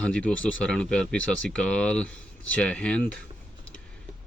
ਹਾਂਜੀ ਦੋਸਤੋ, ਸਾਰਿਆਂ ਨੂੰ ਪਿਆਰ ਭਰੀ ਸਤਿ ਸ਼੍ਰੀ ਅਕਾਲ। ਜੈ ਹਿੰਦ।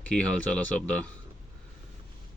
ਕੀ ਹਾਲ ਚਾਲ ਆ ਸਭ ਦਾ?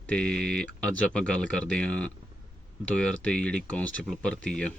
ਤੇ ਅੱਜ ਆਪਾਂ ਗੱਲ ਕਰਦੇ ਆਂ 2023 ਜਿਹੜੀ ਕਾਂਸਟੇਬਲ ਭਰਤੀ ਆ।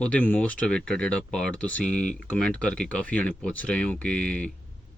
ਉਹਦੇ ਮੋਸਟ ਅਵੇਟਡ ਜਿਹੜਾ ਪਾਰਟ ਤੁਸੀਂ ਕਮੈਂਟ ਕਰਕੇ ਕਾਫੀ ਜਣੇ ਪੁੱਛ ਰਹੇ ਹੋ ਕਿ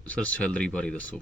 ਸਰ ਸੈਲਰੀ ਬਾਰੇ ਦੱਸੋ।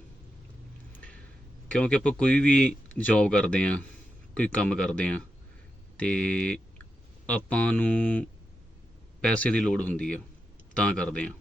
ਕਿਉਂਕਿ ਆਪਾਂ ਕੋਈ ਵੀ ਜੌਬ ਕਰਦੇ ਆਂ ਕੋਈ ਕੰਮ ਕਰਦੇ ਆਂ ਤੇ ਆਪਾਂ ਨੂੰ ਪੈਸੇ ਦੀ ਲੋੜ ਹੁੰਦੀ ਆ, ਤਾਂ ਕਰਦੇ ਆ।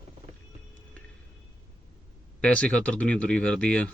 ਪੈਸੇ ਖਾਤਰ ਦੁਨੀਆ ਦੁਰੀ ਫਿਰਦੀ ਆ,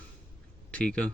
ਠੀਕ ਆ।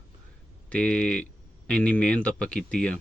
ਤੇ ਇੰਨੀ ਮਿਹਨਤ ਆਪਾਂ ਕੀਤੀ ਆ,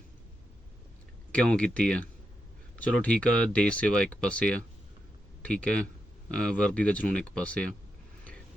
ਕਿਉਂ ਕੀਤੀ ਆ? ਚਲੋ ਠੀਕ ਆ, ਦੇਸ਼ ਸੇਵਾ ਇੱਕ ਪਾਸੇ ਆ, ਠੀਕ ਹੈ ਵਰਦੀ ਦਾ ਜਨੂਨ ਇੱਕ ਪਾਸੇ ਆ।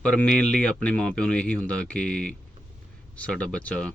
ਪਰ ਮੇਨਲੀ ਆਪਣੇ ਮਾਪਿਆਂ ਨੂੰ ਇਹੀ ਹੁੰਦਾ ਕਿ ਸਾਡਾ ਬੱਚਾ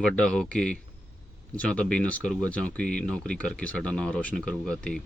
ਵੱਡਾ ਹੋ ਕੇ ਜਾਂ ਤਾਂ ਬਿਜ਼ਨਸ ਕਰੂਗਾ ਜਾਂ ਕੋਈ ਨੌਕਰੀ ਕਰਕੇ ਸਾਡਾ ਨਾਮ ਰੋਸ਼ਨ ਕਰੂਗਾ ਤੇ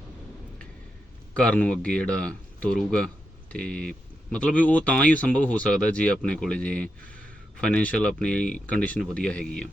ਘਰ ਨੂੰ ਅੱਗੇ ਜਿਹੜਾ ਤੋਰੂਗਾ ਤੇ ਮਤਲਬ ਉਹ ਤਾਂ ਹੀ ਸੰਭਵ ਹੋ ਸਕਦਾ ਜੇ ਆਪਣੇ ਕੋਲੇ ਜੇ ਫਾਈਨੈਂਸ਼ੀਅਲ ਆਪਣੀ ਕੰਡੀਸ਼ਨ ਵਧੀਆ ਹੈਗੀ ਆ।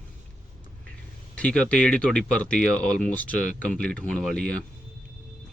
ਠੀਕ ਆ, ਤੇ ਜਿਹੜੀ ਤੁਹਾਡੀ ਭਰਤੀ ਆ ਆਲਮੋਸਟ ਕੰਪਲੀਟ ਹੋਣ ਵਾਲੀ ਆ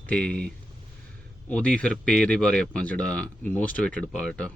ਤੇ ਉਹਦੀ ਫਿਰ ਪੇ ਦੇ ਬਾਰੇ ਆਪਾਂ ਜਿਹੜਾ ਮੋਸਟ ਵੇਟਡ ਪਾਰਟ ਆ,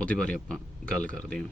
ਉਹਦੇ ਬਾਰੇ ਆਪਾਂ ਗੱਲ ਕਰਦੇ ਹਾਂ।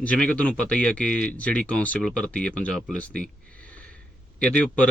ਜਿਵੇਂ ਕਿ ਤੁਹਾਨੂੰ ਪਤਾ ਹੀ ਆ ਕਿ ਜਿਹੜੀ ਕਾਂਸਟੇਬਲ ਭਰਤੀ ਹੈ ਪੰਜਾਬ ਪੁਲਿਸ ਦੀ, ਇਹਦੇ ਉੱਪਰ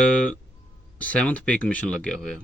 7th ਪੇ ਕਮਿਸ਼ਨ ਲੱਗਿਆ ਹੋਇਆ।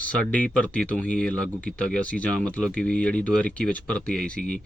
ਸਾਡੀ ਭਰਤੀ ਤੋਂ ਹੀ ਇਹ ਲਾਗੂ ਕੀਤਾ ਗਿਆ ਸੀ ਜਾਂ ਮਤਲਬ ਕਿ ਵੀ ਜਿਹੜੀ 2021 ਵਿੱਚ ਭਰਤੀ ਆਈ ਸੀਗੀ,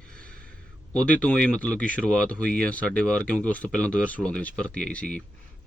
ਉਹਦੇ ਤੋਂ ਇਹ ਮਤਲਬ ਕਿ ਸ਼ੁਰੂਆਤ ਹੋਈ ਹੈ ਸਾਡੇ ਵਾਰ, ਕਿਉਂਕਿ ਉਸ ਤੋਂ ਪਹਿਲਾਂ 2016 ਦੇ ਵਿੱਚ ਭਰਤੀ ਆਈ ਸੀਗੀ।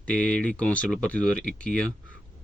ਤੇ ਜਿਹੜੀ ਕਾਂਸਟੇਬਲ ਭਰਤੀ 2021 ਆ,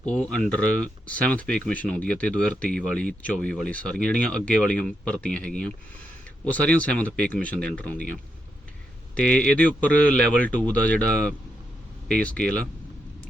ਉਹ ਅੰਡਰ 7th ਪੇ ਕਮਿਸ਼ਨ ਆਉਂਦੀ ਹੈ ਤੇ 2023 ਵਾਲੀ 24 ਵਾਲੀ ਸਾਰੀਆਂ ਜਿਹੜੀਆਂ ਅੱਗੇ ਵਾਲੀਆਂ ਭਰਤੀਆਂ ਹੈਗੀਆਂ, ਉਹ ਸਾਰੀਆਂ 7th ਪੇ ਕਮਿਸ਼ਨ ਦੇ ਅੰਡਰ ਆਉਂਦੀਆਂ। ਤੇ ਇਹਦੇ ਉੱਪਰ ਲੈਵਲ 2 ਦਾ ਜਿਹੜਾ ਪੇ ਸਕੇਲ ਆ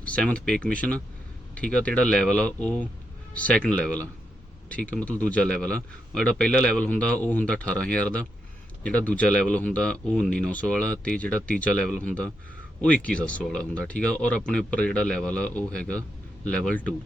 7th ਪੇ ਕਮਿਸ਼ਨ ਆ, ਠੀਕ ਆ, ਤੇ ਜਿਹੜਾ ਲੈਵਲ ਆ, ਉਹ ਸੈਕੰਡ ਲੈਵਲ ਆ। ਠੀਕ ਹੈ, ਮਤਲਬ ਦੂਜਾ ਲੈਵਲ ਆ। ਉਹ ਜਿਹੜਾ ਪਹਿਲਾ ਲੈਵਲ ਹੁੰਦਾ, ਉਹ ਹੁੰਦਾ 18000 ਦਾ। ਜਿਹੜਾ ਦੂਜਾ ਲੈਵਲ ਹੁੰਦਾ, ਉਹ 19900 ਵਾਲਾ ਤੇ ਜਿਹੜਾ ਤੀਜਾ ਲੈਵਲ ਹੁੰਦਾ, ਉਹ 21700 ਵਾਲਾ ਹੁੰਦਾ। ਠੀਕ ਆ, ਔਰ ਆਪਣੇ ਉੱਪਰ ਜਿਹੜਾ ਲੈਵਲ ਆ, ਉਹ ਹੈਗਾ ਲੈਵਲ 2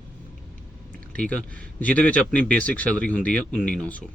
ਠੀਕ ਆ, ਜਿਹਦੇ ਵਿੱਚ ਆਪਣੀ ਬੇਸਿਕ ਸੈਲਰੀ ਹੁੰਦੀ ਆ 19900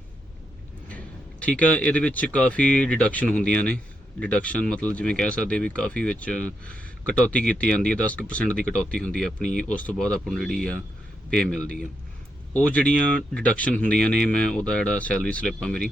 ਠੀਕ ਆ, ਇਹਦੇ ਵਿੱਚ ਕਾਫੀ ਡਿਡਕਸ਼ਨ ਹੁੰਦੀਆਂ ਨੇ। ਡਿਡਕਸ਼ਨ ਮਤਲਬ ਜਿਵੇਂ ਕਹਿ ਸਕਦੇ ਵੀ ਕਾਫੀ ਵਿੱਚ ਕਟੌਤੀ ਕੀਤੀ ਜਾਂਦੀ ਹੈ 10% ਦੀ ਕਟੌਤੀ ਹੁੰਦੀ ਹੈ ਆਪਣੀ। ਉਸ ਤੋਂ ਬਾਅਦ ਆਪਾਂ ਨੂੰ ਜਿਹੜੀ ਆ ਪੇ ਮਿਲਦੀ ਆ। ਉਹ ਜਿਹੜੀਆਂ ਡਿਡਕਸ਼ਨ ਹੁੰਦੀਆਂ ਨੇ, ਮੈਂ ਉਹਦਾ ਜਿਹੜਾ ਸੈਲਰੀ ਸਲਿੱਪ ਆ ਮੇਰੀ,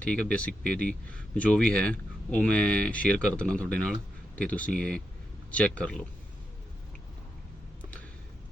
ਠੀਕ ਹੈ ਬੇਸਿਕ ਪੇ ਦੀ, ਜੋ ਵੀ ਹੈ, ਉਹ ਮੈਂ ਸ਼ੇਅਰ ਕਰ ਦਿੰਦਾ ਤੁਹਾਡੇ ਨਾਲ ਤੇ ਤੁਸੀਂ ਇਹ ਚੈੱਕ ਕਰ ਲਓ।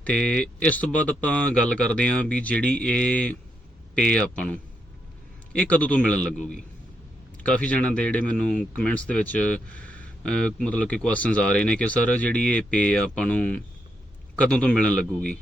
ਤੇ ਇਸ ਤੋਂ ਬਾਅਦ ਆਪਾਂ ਗੱਲ ਕਰਦੇ ਆਂ ਵੀ ਜਿਹੜੀ ਇਹ ਪੇ ਆਪਾਂ ਨੂੰ, ਇਹ ਕਦੋਂ ਤੋਂ ਮਿਲਣ ਲੱਗੂਗੀ? ਕਾਫੀ ਜਣਾਂ ਦੇ ਜਿਹੜੇ ਮੈਨੂੰ ਕਮੈਂਟਸ ਦੇ ਵਿੱਚ ਮਤਲਬ ਕਿ ਕੁਐਸਚਨਸ ਆ ਰਹੇ ਨੇ ਕਿ ਸਰ ਜਿਹੜੀ ਇਹ ਪੇ ਆਪਾਂ ਨੂੰ ਕਦੋਂ ਤੋਂ ਮਿਲਣ ਲੱਗੂਗੀ?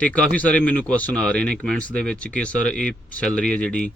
ਤੇ ਕਾਫੀ ਸਾਰੇ ਮੈਨੂੰ ਕੁਐਸਚਨ ਆ ਰਹੇ ਨੇ ਕਮੈਂਟਸ ਦੇ ਵਿੱਚ ਕਿ ਸਰ ਇਹ ਸੈਲਰੀ ਹੈ ਜਿਹੜੀ,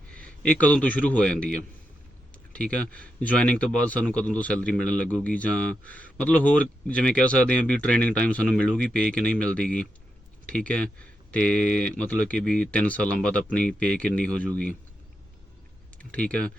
ਇਹ ਕਦੋਂ ਤੋਂ ਸ਼ੁਰੂ ਹੋ ਜਾਂਦੀ ਹੈ ਠੀਕ ਹੈ ਜੁਆਇਨਿੰਗ ਤੋਂ ਬਾਅਦ ਸਾਨੂੰ ਕਦੋਂ ਤੋਂ ਸੈਲਰੀ ਮਿਲਣ ਲੱਗੂਗੀ ਜਾਂ ਮਤਲਬ ਹੋਰ ਜਿਵੇਂ ਕਹਿ ਸਕਦੇ ਹਾਂ ਵੀ ਟ੍ਰੇਨਿੰਗ ਟਾਈਮ ਸਾਨੂੰ ਮਿਲੂਗੀ ਪੇ ਕਿ ਨਹੀਂ ਮਿਲਦੀਗੀ? ਠੀਕ ਹੈ? ਤੇ ਮਤਲਬ ਕਿ ਵੀ 3 ਸਾਲਾਂ ਬਾਅਦ ਆਪਣੀ ਪੇ ਕਿੰਨੀ ਹੋ ਜੂਗੀ? ਠੀਕ ਹੈ?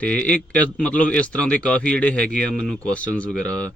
ਤੇ ਇਹ ਮਤਲਬ ਇਸ ਤਰ੍ਹਾਂ ਦੇ ਕਾਫੀ ਜਿਹੜੇ ਹੈਗੇ ਆ ਮੈਨੂੰ ਕੁਐਸਚਨਸ ਵਗੈਰਾ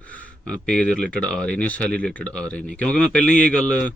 ਪੇ ਦੇ ਰਿਲੇਟਡ ਆ ਰਹੇ ਨੇ ਸੈਲਰੀ ਰਿਲੇਟਡ ਆ ਰਹੇ ਨੇ। ਕਿਉਂਕਿ ਮੈਂ ਪਹਿਲਾਂ ਹੀ ਇਹ ਗੱਲ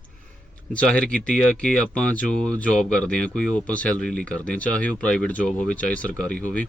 ਜ਼ਾਹਿਰ ਕੀਤੀ ਆ ਕਿ ਆਪਾਂ ਜੋ ਜੌਬ ਕਰਦੇ ਆ, ਕੋਈ ਉਹ ਆਪਾਂ ਸੈਲਰੀ ਲਈ ਕਰਦੇ ਆ, ਚਾਹੇ ਉਹ ਪ੍ਰਾਈਵੇਟ ਜੌਬ ਹੋਵੇ, ਚਾਹੇ ਸਰਕਾਰੀ ਹੋਵੇ,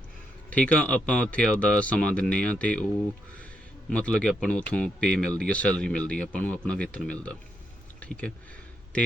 ਠੀਕ ਆ, ਆਪਾਂ ਉੱਥੇ ਆਪਦਾ ਸਮਾਂ ਦਿੰਨੇ ਆ ਤੇ ਉਹ ਮਤਲਬ ਕਿ ਆਪਾਂ ਨੂੰ ਉੱਥੋਂ ਪੇ ਮਿਲਦੀ ਆ ਸੈਲਰੀ ਮਿਲਦੀ ਹੈ ਆਪਾਂ ਨੂੰ ਆਪਣਾ ਵੇਤਨ ਮਿਲਦਾ, ਠੀਕ ਹੈ। ਤੇ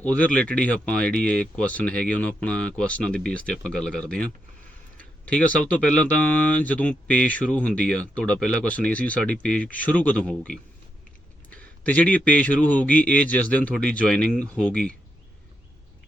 ਉਹਦੇ ਰਿਲੇਟਡ ਹੀ ਆਪਾਂ ਜਿਹੜੀ ਇਹ ਕੁਐਸਚਨ ਹੈਗੇ, ਉਹਨੂੰ ਆਪਣਾ ਕੁਐਸਚਨਾਂ ਦੇ ਬੇਸ ਤੇ ਆਪਾਂ ਗੱਲ ਕਰਦੇ ਆ। ਠੀਕ ਹੈ ਸਭ ਤੋਂ ਪਹਿਲਾਂ ਤਾਂ ਜਦੋਂ ਪੇ ਸ਼ੁਰੂ ਹੁੰਦੀ ਆ, ਤੁਹਾਡਾ ਪਹਿਲਾ ਕੁਐਸਚਨ ਇਹ ਸੀ ਸਾਡੀ ਪੇ ਸ਼ੁਰੂ ਕਦੋਂ ਹੋਊਗੀ? ਤੇ ਜਿਹੜੀ ਇਹ ਪੇ ਸ਼ੁਰੂ ਹੋਊਗੀ, ਇਹ ਜਿਸ ਦਿਨ ਤੁਹਾਡੀ ਜੁਆਇਨਿੰਗ ਹੋਗੀ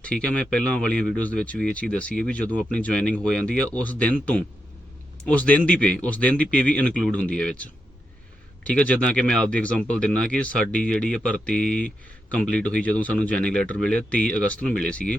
ਠੀਕ ਹੈ, ਮੈਂ ਪਹਿਲਾਂ ਵਾਲੀਆਂ ਵੀਡੀਓਜ਼ ਦੇ ਵਿੱਚ ਵੀ ਇਹ ਚੀਜ਼ ਦੱਸੀ ਹੈ ਵੀ ਜਦੋਂ ਆਪਣੀ ਜੁਆਇਨਿੰਗ ਹੋ ਜਾਂਦੀ ਆ ਉਸ ਦਿਨ ਤੋਂ, ਉਸ ਦਿਨ ਦੀ ਪੇ, ਉਸ ਦਿਨ ਦੀ ਪੇ ਵੀ ਇਨਕਲੂਡ ਹੁੰਦੀ ਹੈ ਵਿੱਚ। ਠੀਕ ਹੈ, ਜਿੱਦਾਂ ਕਿ ਮੈਂ ਆਪਦੀ ਐਗਜ਼ਾਮਪਲ ਦਿੰਨਾ ਕਿ ਸਾਡੀ ਜਿਹੜੀ ਹੈ ਭਰਤੀ ਕੰਪਲੀਟ ਹੋਈ ਜਦੋਂ ਸਾਨੂੰ ਜੁਆਇਨਿੰਗ ਲੈਟਰ ਮਿਲਿਆ 30 ਅਗਸਤ ਨੂੰ ਮਿਲੇ ਸੀਗੇ।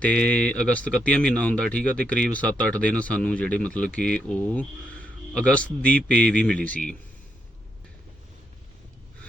ਤੇ ਅਗਸਤ 31 ਮਹੀਨਾ ਹੁੰਦਾ, ਠੀਕ ਆ ਤੇ ਕਰੀਬ 7-8 ਦਿਨ ਸਾਨੂੰ ਜਿਹੜੇ ਮਤਲਬ ਕਿ ਉਹ ਅਗਸਤ ਦੀ ਪੇ ਵੀ ਮਿਲੀ ਸੀ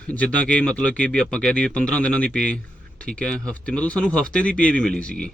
ਜਿੱਦਾਂ ਕਿ ਮਤਲਬ ਕਿ ਵੀ ਆਪਾਂ ਕਹਿ ਦਈਏ 15 ਦਿਨਾਂ ਦੀ ਪੇ ਠੀਕ ਹੈ ਹਫ਼ਤੇ ਮਤਲਬ ਸਾਨੂੰ ਹਫ਼ਤੇ ਦੀ ਪੇ ਵੀ ਮਿਲੀ ਸੀਗੀ।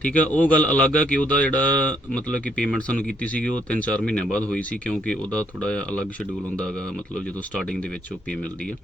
ਠੀਕ ਹੈ ਉਹ ਗੱਲ ਅਲੱਗ ਆ ਕਿ ਉਹਦਾ ਜਿਹੜਾ ਮਤਲਬ ਕਿ ਪੇਮੈਂਟ ਸਾਨੂੰ ਕੀਤੀ ਸੀਗੀ ਉਹ 3-4 ਮਹੀਨਿਆਂ ਬਾਅਦ ਹੋਈ ਸੀ ਕਿਉਂਕਿ ਉਹਦਾ ਥੋੜਾ ਜਿਹਾ ਅਲੱਗ ਸ਼ਡਿਊਲ ਹੁੰਦਾ ਹੈਗਾ ਮਤਲਬ ਜਦੋਂ ਸਟਾਰਟਿੰਗ ਦੇ ਵਿੱਚ ਉਹ ਪੇ ਮਿਲਦੀ ਆ।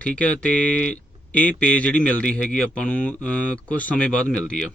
ਠੀਕ ਹੈ ਤੇ ਇਹ ਪੇ ਜਿਹੜੀ ਮਿਲਦੀ ਹੈਗੀ ਆਪਾਂ ਨੂੰ ਅਹ, ਕੁਝ ਸਮੇਂ ਬਾਅਦ ਮਿਲਦੀ ਆ।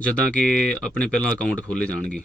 ਜਿੱਦਾਂ ਕਿ ਆਪਣੇ ਪਹਿਲਾਂ ਅਕਾਊਂਟ ਖੋਲੇ ਜਾਣਗੇ।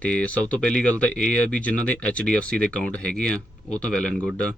ਤੇ ਸਭ ਤੋਂ ਪਹਿਲੀ ਗੱਲ ਤਾਂ ਇਹ ਆ ਵੀ ਜਿਨ੍ਹਾਂ ਦੇ HDFC ਦੇ ਅਕਾਊਂਟ ਹੈਗੇ ਆ ਉਹ ਤਾਂ ਵੈਲ ਐਂਡ ਗੁੱਡ ਆ।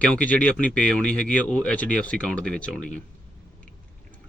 ਕਿਉਂਕਿ ਜਿਹੜੀ ਆਪਣੀ ਪੇ ਆਉਣੀ ਹੈਗੀ ਆ, ਉਹ HDFC ਅਕਾਊਂਟ ਦੇ ਵਿੱਚ ਆਉਣੀ ਆ।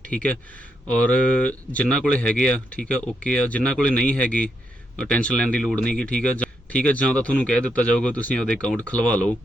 ਠੀਕ ਹੈ? ਔਰ ਜਿਨ੍ਹਾਂ ਕੋਲੇ ਹੈਗੇ ਆ, ਠੀਕ ਆ ਓਕੇ ਆ। ਜਿਨ੍ਹਾਂ ਕੋਲੇ ਨਹੀਂ ਹੈਗੇ ਟੈਨਸ਼ਨ ਲੈਣ ਦੀ ਲੋੜ ਨਹੀਂ ਕਿ ਠੀਕ ਆ ਜਾਂ- ਠੀਕ ਆ ਜਾਂ ਤਾਂ ਤੁਹਾਨੂੰ ਕਹਿ ਦਿੱਤਾ ਜਾਊਗਾ, ਤੁਸੀਂ ਆਪਦੇ ਅਕਾਊਂਟ ਖਲਵਾ ਲਓ।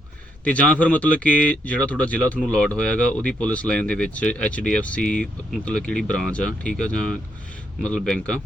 ਤੇ ਜਾਂ ਫਿਰ ਮਤਲਬ ਕਿ ਜਿਹੜਾ ਤੁਹਾਡਾ ਜ਼ਿਲ੍ਹਾ ਤੁਹਾਨੂੰ ਲੋਟ ਹੋਇਆਗਾ ਉਹਦੀ ਪੁਲਿਸ ਲਾਈਨ ਦੇ ਵਿੱਚ HDFC ਮਤਲਬ ਕਿਹੜੀ ਬ੍ਰਾਂਚ ਆ, ਠੀਕ ਆ ਜਾਂ ਮਤਲਬ ਬੈਂਕ ਆ।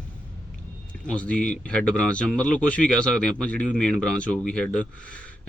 ਉਸ ਦੀ ਹੈੱਡ ਬ੍ਰਾਂਚ ਆ। ਮਤਲਬ ਕੁਝ ਵੀ ਕਹਿ ਸਕਦੇ ਹਾਂ ਆਪਾਂ, ਜਿਹੜੀ ਮੇਨ ਬ੍ਰਾਂਚ ਹੋਊਗੀ ਹੈੱਡ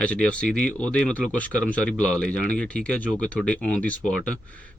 HDFC ਦੀ, ਉਹਦੇ ਮਤਲਬ ਕੁਝ ਕਰਮਚਾਰੀ ਬੁਲਾ ਲਏ ਜਾਣਗੇ, ਠੀਕ ਹੈ, ਜੋ ਕਿ ਤੁਹਾਡੇ ਔਨ ਦੀ ਸਪੌਟ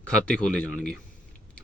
ਖਾਤੇ ਖੋਲੇ ਜਾਣਗੇ,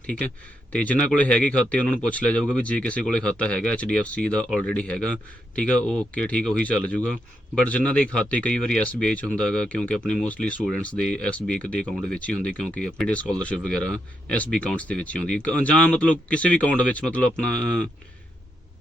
ਠੀਕ ਹੈ। ਤੇ ਜਿਨ੍ਹਾਂ ਕੋਲੇ ਹੈਗੇ ਖਾਤੇ, ਉਹਨਾਂ ਨੂੰ ਪੁੱਛ ਲਿਆ ਜਾਊਗਾ ਵੀ ਜੇ ਕਿਸੇ ਕੋਲੇ ਖਾਤਾ ਹੈਗਾ HDFC ਦਾ ਆਲਰੇਡੀ ਹੈਗਾ, ਠੀਕ ਹੈ, ਉਹ ਓਕੇ ਠੀਕ, ਉਹੀ ਚੱਲ ਜਾਊਗਾ ਬਟ ਜਿਨ੍ਹਾਂ ਦੇ ਖਾਤੇ ਕਈ ਵਾਰੀ SBI ਚ ਹੁੰਦਾਗਾ ਕਿਉਂਕਿ ਆਪਣੇ ਮੋਸਟਲੀ ਸਟੂਡੈਂਟਸ ਦੇ SBI ਦੇ ਅਕਾਊਂਟ ਵਿੱਚ ਹੀ ਹੁੰਦੇ, ਕਿਉਂਕਿ ਆਪਣੇ ਦੇ ਸਕਾਲਰਸ਼ਿਪ ਵਗੈਰਾ SBI ਅਕਾਊਂਟਸ ਦੇ ਵਿੱਚ ਹੀ ਹੁੰਦੀ ਹੈ। ਜਾਂ ਮਤਲਬ ਕਿਸੇ ਵੀ ਅਕਾਊਂਟ ਵਿੱਚ ਮਤਲਬ ਆਪਣਾ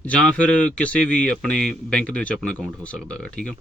ਜਾਂ ਫਿਰ ਕਿਸੇ ਵੀ ਆਪਣੇ ਬੈਂਕ ਦੇ ਵਿੱਚ ਆਪਣਾ ਅਕਾਊਂਟ ਹੋ ਸਕਦਾ ਹੈ ਠੀਕ ਆ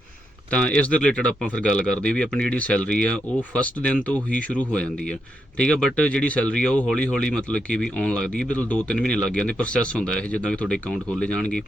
ਤਾਂ ਇਸ ਦੇ ਰਿਲੇਟਡ ਆਪਾਂ ਫਿਰ ਗੱਲ ਕਰਦੇ ਵੀ ਆਪਣੀ ਜਿਹੜੀ ਸੈਲਰੀ ਆ, ਉਹ ਫਸਟ ਦਿਨ ਤੋਂ ਹੀ ਸ਼ੁਰੂ ਹੋ ਜਾਂਦੀ ਆ। ਠੀਕ ਆ ਬਟ ਜਿਹੜੀ ਸੈਲਰੀ ਆ, ਉਹ ਹੌਲੀ ਹੌਲੀ ਮਤਲਬ ਕਿ ਵੀ ਆਉਣ ਲੱਗਦੀ ਹੈ ਮਤਲਬ 2-3 ਮਹੀਨੇ ਲੱਗ ਜਾਂਦੇ ਪ੍ਰੋਸੈਸ ਹੁੰਦਾ ਇਹ, ਜਿੱਦਾਂ ਕਿ ਤੁਹਾਡੇ ਅਕਾਊਂਟ ਖੋਲੇ ਜਾਣਗੇ।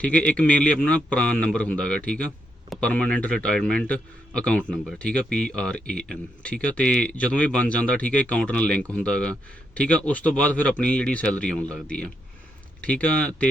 ਠੀਕ ਹੈ ਇੱਕ ਮੇਨਲੀ ਆਪਣਾ ਨਾ ਪ੍ਰਾਨ ਨੰਬਰ ਹੁੰਦਾਗਾ, ਠੀਕ ਆ? ਪਰਮਾਨੈਂਟ ਰਿਟਾਇਰਮੈਂਟ ਅਕਾਊਂਟ ਨੰਬਰ ਠੀਕ ਆ ਪੀ ਆਰ ਏ ਐਨ ਠੀਕ ਆ? ਤੇ ਜਦੋਂ ਇਹ ਬਣ ਜਾਂਦਾ, ਠੀਕ ਹੈ ਅਕਾਊਂਟ ਨਾਲ ਲਿੰਕ ਹੁੰਦਾਗਾ। ਠੀਕ ਆ, ਉਸ ਤੋਂ ਬਾਅਦ ਫਿਰ ਆਪਣੀ ਜਿਹੜੀ ਸੈਲਰੀ ਆਉਣ ਲੱਗਦੀ ਆ। ਠੀਕ ਆ ਤੇ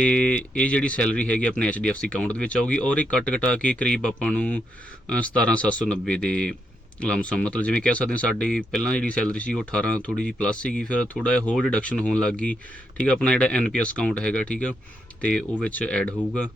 ਇਹ ਜਿਹੜੀ ਸੈਲਰੀ ਹੈਗੀ ਆਪਣੇ HDFC ਅਕਾਊਂਟ ਦੇ ਵਿੱਚ ਆਊਗੀ ਔਰ ਇਹ ਕੱਟ ਕਟਾ ਕੇ ਕਰੀਬ ਆਪਾਂ ਨੂੰ ਅ, 17790 ਦੇ ਲਮਸਮ ਮਤਲਬ ਜਿਵੇਂ ਕਹਿ ਸਕਦੇ ਹਾਂ ਸਾਡੀ ਪਹਿਲਾਂ ਜਿਹੜੀ ਸੈਲਰੀ ਸੀ ਉਹ 18 ਥੋੜੀ ਜਿਹੀ ਪਲੱਸ ਸੀਗੀ ਫਿਰ ਥੋੜਾ ਜਿਹਾ ਹੋਰ ਡਿਡਕਸ਼ਨ ਹੋਣ ਲੱਗ ਗਈ ਠੀਕ ਆ ਆਪਣਾ ਜਿਹੜਾ NPS ਅਕਾਊਂਟ ਹੈਗਾ ਠੀਕ ਆ ਤੇ ਉਹ ਵਿੱਚ ਐਡ ਹੋਊਗਾ।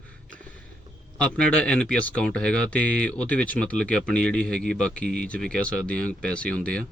ਆਪਣਾ ਜਿਹੜਾ NPS ਅਕਾਊਂਟ ਹੈਗਾ ਤੇ ਉਹਦੇ ਵਿੱਚ ਮਤਲਬ ਕਿ ਆਪਣੀ ਜਿਹੜੀ ਹੈਗੀ ਬਾਕੀ ਜਿਵੇਂ ਕਹਿ ਸਕਦੇ ਹਾਂ ਪੈਸੇ ਹੁੰਦੇ ਆ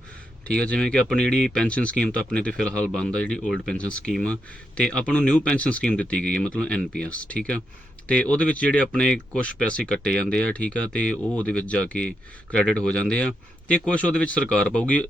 ਠੀਕ ਹੈ, ਜਿਵੇਂ ਕਿ ਆਪਣੀ ਜਿਹੜੀ ਪੈਨਸ਼ਨ ਸਕੀਮ ਤਾਂ ਆਪਣੇ ਤੇ ਫਿਲਹਾਲ ਬੰਦ ਆ, ਜਿਹੜੀ 올ਡ ਪੈਨਸ਼ਨ ਸਕੀਮ ਆ, ਤੇ ਆਪਾਂ ਨੂੰ ਨਿਊ ਪੈਨਸ਼ਨ ਸਕੀਮ ਦਿੱਤੀ ਗਈ ਹੈ, ਮਤਲਬ NPS ਠੀਕ ਆ ਤੇ ਉਹਦੇ ਵਿੱਚ ਜਿਹੜੇ ਆਪਣੇ ਕੁਝ ਪੈਸੇ ਕੱਟੇ ਜਾਂਦੇ ਆ, ਠੀਕ ਆ ਤੇ ਉਹ ਉਹਦੇ ਵਿੱਚ ਜਾ ਕੇ ਕ੍ਰੈਡਿਟ ਹੋ ਜਾਂਦੇ ਆ, ਤੇ ਕੁਝ ਉਹਦੇ ਵਿੱਚ ਸਰਕਾਰ ਪਾਊਗੀ।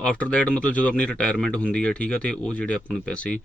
ਆਫਟਰ ਦੈਟ ਮਤਲਬ ਜਦੋਂ ਆਪਣੀ ਰਿਟਾਇਰਮੈਂਟ ਹੁੰਦੀ ਹੈ, ਠੀਕ ਆ ਤੇ ਉਹ ਜਿਹੜੇ ਆਪਾਂ ਨੂੰ ਪੈਸੇ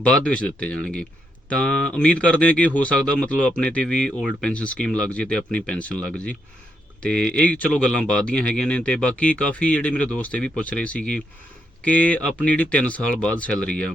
ਬਾਅਦ ਦੇ ਵਿੱਚ ਦਿੱਤੇ ਜਾਣਗੇ। ਤਾਂ ਉਮੀਦ ਕਰਦੇ ਹਾਂ ਕਿ ਹੋ ਸਕਦਾ ਮਤਲਬ ਆਪਣੇ ਤੇ ਵੀ 올ਡ ਪੈਨਸ਼ਨ ਸਕੀਮ ਲੱਗ ਜੇ ਤੇ ਆਪਣੀ ਪੈਨਸ਼ਨ ਲੱਗ ਜੇ। ਤੇ ਇਹ ਚਲੋ ਗੱਲਾਂ ਬਾਅਦ ਦੀਆਂ ਹੈਗੀਆਂ ਨੇ ਤੇ ਬਾਕੀ ਕਾਫੀ ਜਿਹੜੇ ਮੇਰੇ ਦੋਸਤ ਇਹ ਵੀ ਪੁੱਛ ਰਹੇ ਸੀਗੇ ਕਿ ਆਪਣੀ ਜਿਹੜੀ 3 ਸਾਲ ਬਾਅਦ ਸੈਲਰੀ ਆ,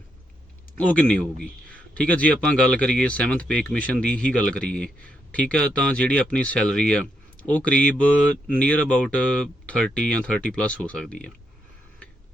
ਉਹ ਕਿੰਨੀ ਹੋਊਗੀ? ਠੀਕ ਹੈ ਜੇ ਆਪਾਂ ਗੱਲ ਕਰੀਏ 7th ਪੇ ਕਮਿਸ਼ਨ ਦੀ ਹੀ ਗੱਲ ਕਰੀਏ, ਠੀਕ ਹੈ ਤਾਂ ਜਿਹੜੀ ਆਪਣੀ ਸੈਲਰੀ ਆ, ਉਹ ਕਰੀਬ ਨੀਅਰ ਅਬਾਊਟ 30 ਜਾਂ 30 ਪਲੱਸ ਹੋ ਸਕਦੀ ਆ।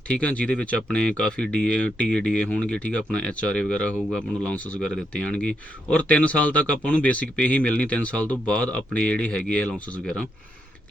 ਠੀਕ ਹੈ ਜਿਹਦੇ ਵਿੱਚ ਆਪਣੇ ਕਾਫੀ ਡੀਏ ਟੀਏਡੀਏ ਹੋਣਗੇ, ਠੀਕ ਹੈ ਆਪਣਾ ਐਚਆਰਏ ਵਗੈਰਾ ਹੋਊਗਾ, ਆਪਾਂ ਨੂੰ ਅਲਾਉਂਸਸ ਵਗੈਰਾ ਦਿੱਤੇ ਜਾਣਗੇ। ਔਰ 3 ਸਾਲ ਤੱਕ ਆਪਾਂ ਨੂੰ ਬੇਸਿਕ ਪੇ ਹੀ ਮਿਲਣੀ 3 ਸਾਲ ਤੋਂ ਬਾਅਦ ਆਪਣੇ ਜਿਹੜੇ ਹੈਗੇ ਆ ਅਲਾਉਂਸਸ ਵਗੈਰਾ।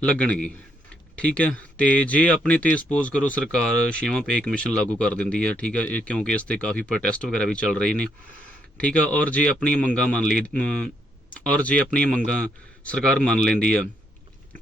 ਲੱਗਣਗੀ। ਠੀਕ ਹੈ? ਤੇ ਜੇ ਆਪਣੇ ਤੇ ਸਪੋਜ਼ ਕਰੋ ਸਰਕਾਰ ਛੇਵਾਂ ਪੇ ਕਮਿਸ਼ਨ ਲਾਗੂ ਕਰ ਦਿੰਦੀ ਹੈ, ਠੀਕ ਹੈ? ਇਹ ਕਿਉਂਕਿ ਇਸ ਤੇ ਕਾਫੀ ਪ੍ਰੋਟੈਸਟ ਵਗੈਰਾ ਵੀ ਚੱਲ ਰਹੇ ਨੇ। ਠੀਕ ਹੈ? ਔਰ ਜੇ ਆਪਣੀ ਮੰਗਾਂ ਮੰਨ ਲਈ ਔਰ ਜੇ ਆਪਣੀਆਂ ਮੰਗਾਂ ਸਰਕਾਰ ਮੰਨ ਲੈਂਦੀ ਆ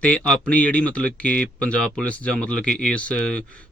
ਤੇ ਆਪਣੀ ਜਿਹੜੀ ਮਤਲਬ ਕਿ ਪੰਜਾਬ ਪੁਲਿਸ ਜਾਂ ਮਤਲਬ ਕਿ ਇਸ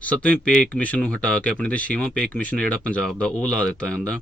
ਸੱਤਵੇਂ ਪੇ ਕਮਿਸ਼ਨ ਨੂੰ ਹਟਾ ਕੇ ਆਪਣੇ ਤੇ ਛੇਵਾਂ ਪੇ ਕਮਿਸ਼ਨ ਜਿਹੜਾ ਪੰਜਾਬ ਦਾ ਉਹ ਲਾ ਦਿੱਤਾ ਜਾਂਦਾ।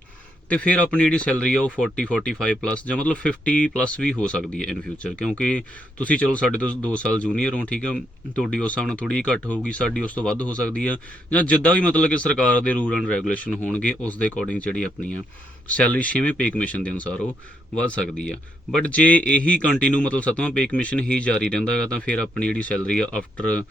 ਤੇ ਫਿਰ ਆਪਣੀ ਜਿਹੜੀ ਸੈਲਰੀ ਆ ਉਹ 40 45 ਪਲੱਸ ਜਾਂ ਮਤਲਬ 50 ਪਲੱਸ ਵੀ ਹੋ ਸਕਦੀ ਹੈ ਇਨ ਫਿਊਚਰ ਕਿਉਂਕਿ ਤੁਸੀਂ ਚਲੋ ਸਾਡੇ ਤੋਂ 2 ਸਾਲ ਜੂਨੀਅਰ ਹੋ, ਠੀਕ ਹੈ ਤੁਹਾਡੀ ਉਸ ਹਿਸਾਬ ਨਾਲ ਥੋੜੀ ਘੱਟ ਹੋਊਗੀ, ਸਾਡੀ ਉਸ ਤੋਂ ਵੱਧ ਹੋ ਸਕਦੀ ਆ, ਜਾਂ ਜਿੱਦਾਂ ਵੀ ਮਤਲਬ ਕਿ ਸਰਕਾਰ ਦੇ ਰੂਲ ਐਂਡ ਰੈਗੂਲੇਸ਼ਨ ਹੋਣਗੇ, ਉਸ ਦੇ ਅਕੋਰਡਿੰਗ ਜਿਹੜੀ ਆਪਣੀ ਆ ਸੈਲਰੀ ਛੇਵੇਂ ਪੇ ਕਮਿਸ਼ਨ ਦੇ ਅਨੁਸਾਰ ਉਹ ਵੱਧ ਸਕਦੀ ਆ। ਬਟ ਜੇ ਇਹੀ ਕੰਟੀਨਿਊ ਮਤਲਬ ਸੱਤਵਾਂ ਪੇ ਕਮਿਸ਼ਨ ਹੀ ਜਾਰੀ ਰਹਿੰਦਾ ਹੈਗਾ, ਤਾਂ ਫਿਰ ਆਪਣੀ ਜਿਹੜੀ ਸੈਲਰੀ ਆ ਆਫਟਰ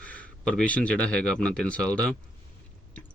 ਪ੍ਰੋਬੇਸ਼ਨ ਜਿਹੜਾ ਹੈਗਾ ਆਪਣਾ 3 ਸਾਲ ਦਾ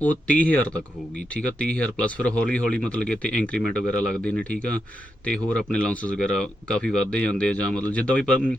ਉਹ 30000 ਤੱਕ ਹੋਊਗੀ, ਠੀਕ ਆ? 30000 ਪਲੱਸ ਫਿਰ ਹੌਲੀ ਹੌਲੀ ਮਤਲਬ ਕਿ ਤੇ ਇੰਕਰੀਮੈਂਟ ਵਗੈਰਾ ਲੱਗਦੇ ਨੇ, ਠੀਕ ਆ? ਤੇ ਹੋਰ ਆਪਣੇ ਲਾਂਸਸ ਵਗੈਰਾ ਕਾਫੀ ਵੱਧਦੇ ਜਾਂਦੇ ਆ ਜਾਂ ਮਤਲਬ ਜਿੱਦਾਂ ਵੀ ਪਰ-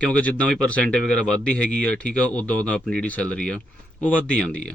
ਕਿਉਂਕਿ ਜਿੱਦਾਂ ਵੀ ਪਰਸੈਂਟੇਜ ਵਗੈਰਾ ਵੱਧਦੀ ਹੈਗੀ ਆ, ਠੀਕ ਆ, ਉਦੋਂ ਉਦੋਂ ਆਪਣੀ ਜਿਹੜੀ ਸੈਲਰੀ ਆ, ਉਹ ਵੱਧਦੀ ਜਾਂਦੀ ਆ।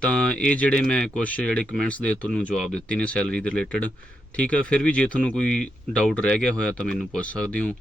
ਤਾਂ ਇਹ ਜਿਹੜੇ ਮੈਂ ਕੁਝ ਜਿਹੜੇ ਕਮੈਂਟਸ ਦੇ ਤੁਹਾਨੂੰ ਜਵਾਬ ਦਿੱਤੇ ਨੇ ਸੈਲਰੀ ਦੇ ਰਿਲੇਟਡ ਠੀਕ ਆ? ਫਿਰ ਵੀ ਜੇ ਤੁਹਾਨੂੰ ਕੋਈ ਡਾਊਟ ਰਹਿ ਗਿਆ ਹੋਇਆ ਤਾਂ ਮੈਨੂੰ ਪੁੱਛ ਸਕਦੇ ਹੋ।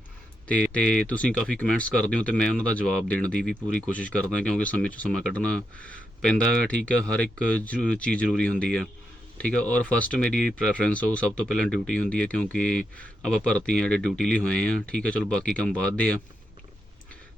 ਤੇ ਤੇ ਤੁਸੀਂ ਕਾਫੀ ਕਮੈਂਟਸ ਕਰਦੇ ਹੋ ਤੇ ਮੈਂ ਉਹਨਾਂ ਦਾ ਜਵਾਬ ਦੇਣ ਦੀ ਵੀ ਪੂਰੀ ਕੋਸ਼ਿਸ਼ ਕਰਦਾ ਕਿਉਂਕਿ ਸਮੇਂ 'ਚ ਸਮਾਂ ਕੱਢਣਾ ਪੈਂਦਾ ਹੈ ਠੀਕ ਆ ਹਰ ਇੱਕ ਜ਼ਰੂ- ਚੀਜ਼ ਜ਼ਰੂਰੀ ਹੁੰਦੀ ਆ ਠੀਕ ਆ ਔਰ ਫਸਟ ਮੇਰੀ ਪ੍ਰੈਫਰੈਂਸ ਉਹ ਸਭ ਤੋਂ ਪਹਿਲਾਂ ਡਿਊਟੀ ਹੁੰਦੀ ਹੈ, ਕਿਉਂਕਿ ਆਪਾਂ ਭਰਤੀ ਆ ਜਿਹੜੇ ਡਿਊਟੀ ਲਈ ਹੋਏ ਆ ਠੀਕ ਆ ਚਲੋ ਬਾਕੀ ਕੰਮ ਬਾਅਦ ਦੇ ਆ।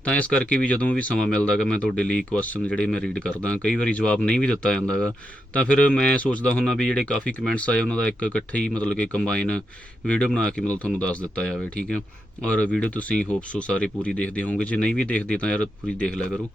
ਤਾਂ ਇਸ ਕਰਕੇ ਵੀ ਜਦੋਂ ਵੀ ਸਮਾਂ ਮਿਲਦਾ ਗਾ ਮੈਂ ਤੁਹਾਡੇ ਲਈ ਕੁਐਸਚਨ ਜਿਹੜੇ ਮੈਂ ਰੀਡ ਕਰਦਾ, ਕਈ ਵਾਰੀ ਜਵਾਬ ਨਹੀਂ ਵੀ ਦਿੱਤਾ ਜਾਂਦਾਗਾ। ਤਾਂ ਫਿਰ ਮੈਂ ਸੋਚਦਾ ਹੁੰਦਾ ਵੀ ਜਿਹੜੇ ਕਾਫੀ ਕਮੈਂਟਸ ਆਏ ਉਹਨਾਂ ਦਾ ਇੱਕ ਇਕੱਠੇ ਹੀ ਮਤਲਬ ਕਿ ਕੰਬਾਈਨ ਵੀਡੀਓ ਬਣਾ ਕੇ ਮਤਲਬ ਤੁਹਾਨੂੰ ਦੱਸ ਦਿੱਤਾ ਜਾਵੇ, ਠੀਕ ਹੈ? ਔਰ ਵੀਡੀਓ ਤੁਸੀਂ ਹੋਪਸੋ ਸਾਰੇ ਪੂਰੀ ਦੇਖਦੇ ਹੋਵੋਗੇ। ਜੇ ਨਹੀਂ ਵੀ ਦੇਖਦੇ ਤਾਂ ਯਾਰ ਪੂਰੀ ਦੇਖ ਲਿਆ ਕਰੋ,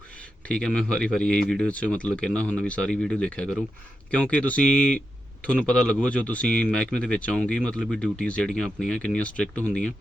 ਠੀਕ ਹੈ? ਮੈਂ ਵਾਰੀ ਵਾਰੀ ਇਹ ਵੀਡੀਓ 'ਚ ਮਤਲਬ ਕਹਿਣਾ ਹੁੰਦਾ ਵੀ ਸਾਰੀ ਵੀਡੀਓ ਦੇਖਿਆ ਕਰੋ। ਕਿਉਂਕਿ ਤੁਸੀਂ, ਤੁਹਾਨੂੰ ਪਤਾ ਲੱਗੂਗਾ ਜੋ ਤੁਸੀਂ ਮਹਿਕਮੇ ਦੇ ਵਿੱਚ ਆਉਂਗੇ ਮਤਲਬ ਵੀ ਡਿਊਟੀਆਂ ਜਿਹੜੀਆਂ ਆਪਣੀਆਂ ਕਿੰਨੀਆਂ ਸਟ੍ਰਿਕਟ ਹੁੰਦੀਆਂ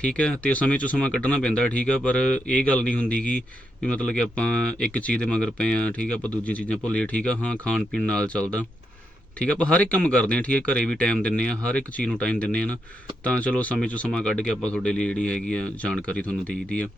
ਠੀਕ ਹੈ ਤੇ ਸਮੇਂ 'ਚੋਂ ਸਮਾਂ ਕੱਢਣਾ ਪੈਂਦਾ ਠੀਕ ਹੈ ਪਰ ਇਹ ਗੱਲ ਨਹੀਂ ਹੁੰਦੀ ਕਿ ਵੀ ਮਤਲਬ ਕਿ ਆਪਾਂ ਇੱਕ ਚੀਜ਼ ਦੇ ਮਗਰ ਪਏ ਆ ਠੀਕ ਆ ਆਪਾਂ ਦੂਜੀਆਂ ਚੀਜ਼ਾਂ ਭੁੱਲੇ ਠੀਕ ਆ ਹਾਂ ਖਾਣ ਪੀਣ ਨਾਲ ਚੱਲਦਾ। ਠੀਕ ਆ ਆਪਾਂ ਹਰ ਇੱਕ ਕੰਮ ਕਰਦੇ ਆ ਠੀਕ ਹੈ ਘਰੇ ਵੀ ਟਾਈਮ ਦਿੰਨੇ ਆ ਹਰ ਇੱਕ ਚੀਜ਼ ਨੂੰ ਟਾਈਮ ਦਿੰਨੇ ਆ ਨਾ ਤਾਂ ਚਲੋ ਸਮੇਂ 'ਚੋਂ ਸਮਾਂ ਕੱਢ ਕੇ ਆਪਾਂ ਤੁਹਾਡੇ ਲਈ ਜਿਹੜੀ ਹੈਗੀ ਆ ਜਾਣਕਾਰੀ ਤੁਹਾਨੂੰ ਦੇਈਦੀ ਆ।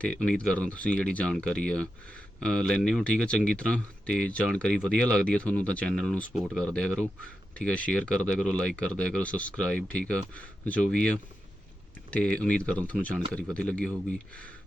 ਤੇ ਉਮੀਦ ਕਰਦਾ ਤੁਸੀਂ ਜਿਹੜੀ ਜਾਣਕਾਰੀ ਆ ਅ, ਲੈਂਦੇ ਹੋ ਠੀਕ ਹੈ ਚੰਗੀ ਤਰ੍ਹਾਂ ਤੇ ਜਾਣਕਾਰੀ ਵਧੀਆ ਲੱਗਦੀ ਹੈ ਤੁਹਾਨੂੰ ਤਾਂ ਚੈਨਲ ਨੂੰ ਸਪੋਰਟ ਕਰ ਦਿਆ ਕਰੋ। ਠੀਕ ਹੈ ਸ਼ੇਅਰ ਕਰ ਦਿਆ ਕਰੋ ਲਾਈਕ ਕਰ ਦਿਆ ਕਰੋ ਸਬਸਕ੍ਰਾਈਬ ਠੀਕ ਆ ਜੋ ਵੀ ਆ। ਤੇ ਉਮੀਦ ਕਰਦਾ ਤੁਹਾਨੂੰ ਜਾਣਕਾਰੀ ਵਧੀਆ ਲੱਗੀ ਹੋਊਗੀ।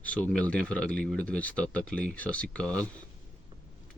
ਸੋ ਮਿਲਦੇ ਹਾਂ ਫਿਰ ਅਗਲੀ ਵੀਡੀਓ ਦੇ ਵਿੱਚ। ਤਦ ਤੱਕ ਲਈ ਸਤਿ ਸ਼੍ਰੀ ਅਕਾਲ।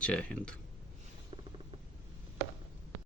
ਜੈ ਹਿੰਦ।